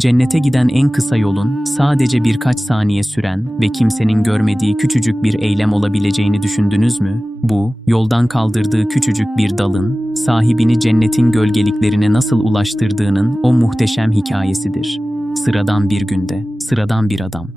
Cennete giden en kısa yolun sadece birkaç saniye süren ve kimsenin görmediği küçücük bir eylem olabileceğini düşündünüz mü? Bu, yoldan kaldırdığı küçücük bir dalın, sahibini cennetin gölgeliklerine nasıl ulaştırdığının o muhteşem hikayesidir. Sıradan bir günde, sıradan bir adam.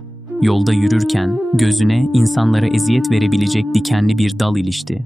Yolda yürürken gözüne insanlara eziyet verebilecek dikenli bir dal ilişti.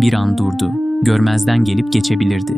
Bir an durdu, görmezden gelip geçebilirdi.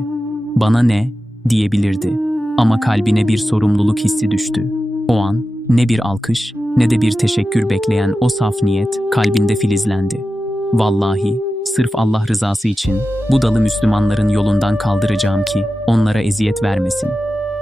Bana ne, diyebilirdi. Ama kalbine bir sorumluluk hissi düştü. O an ne bir alkış ne de bir teşekkür bekleyen o saf niyet kalbinde filizlendi. Vallahi sırf Allah rızası için bu dalı Müslümanların yolundan kaldıracağım ki onlara eziyet vermesin.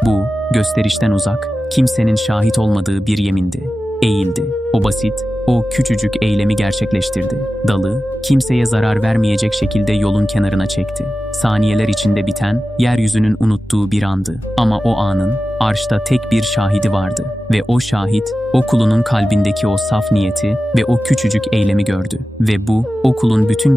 Bu gösterişten uzak, kimsenin şahit olmadığı bir yemindi. Eğildi. Basit, o küçücük eylemi gerçekleştirdi. Dalı, kimseye zarar vermeyecek şekilde yolun kenarına çekti. Saniyeler içinde biten, yeryüzünün unuttuğu bir andı. Ama o anın, arşta tek bir şahidi vardı. Ve o şahit, o kulunun kalbindeki o saf niyeti ve o küçücük eylemi gördü. Ve bu, o kulun bütün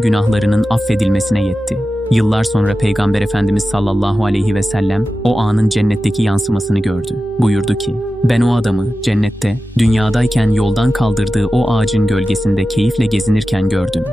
günahlarının affedilmesine yetti. Yıllar sonra Peygamber Efendimiz sallallahu aleyhi ve sellem o anın cennetteki yansımasını gördü. Buyurdu ki, ben o adamı cennette, dünyadayken yoldan kaldırdığı o ağacın gölgesinde keyifle gezinirken gördüm.